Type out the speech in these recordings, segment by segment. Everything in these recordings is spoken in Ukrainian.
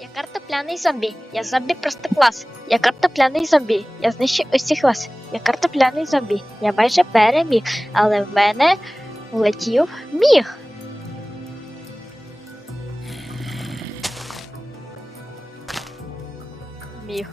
Я картопляний зомбі. Я зомбі просто клас. Я картопляний зомбі. Я знищу усіх вас. Я картопляний зомбі. Я майже переміг, але в мене влетів міг. Міг.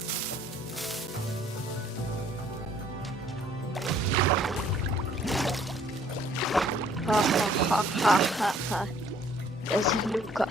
Ха-ха-ха-ха-ха. Я зглюка.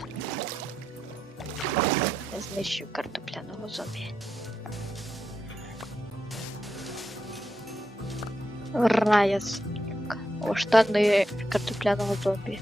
Я знищу картопляного зомбі. Рая зглюка. О, штани картопляного зомбі.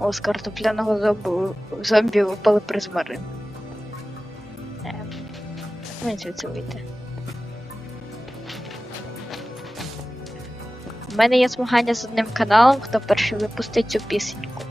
О, з картопляного зомбі, зомбі випали призмари. Ем, Мені звідси вийти. У мене є змагання з одним каналом, хто перший випустить цю пісеньку.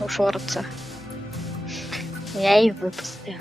У шорцах. Я її випустив.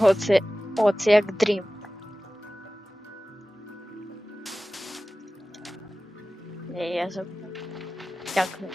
Оце, оце як дрім. Я забув. Дякую.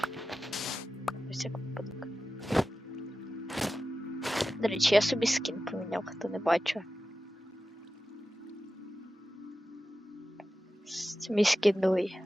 Всяк випадок. До речі, я собі скін поміняв, хто не бачив. Мій скін новий.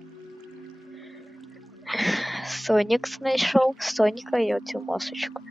Сонік знайшов, Соніка і оцю масочку.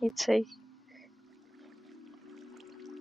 І цей.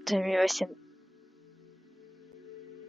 Це мій осінь.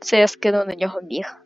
Це я скину на нього міг.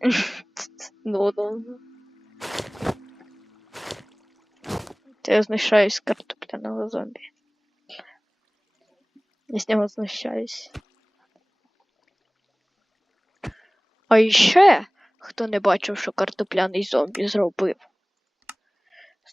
ну, ну. Я знущаюсь з картопляного зомбі. Я з нього знущаюсь. А іще, хто не бачив, що картопляний зомбі зробив.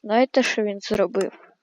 Знаєте, що він зробив?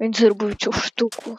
Він зробив цю штуку.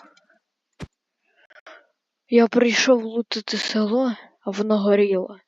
Я прийшов лутати село, а воно горіло.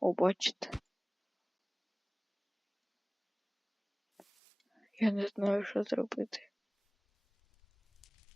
О, бачите. Я не знаю, що зробити.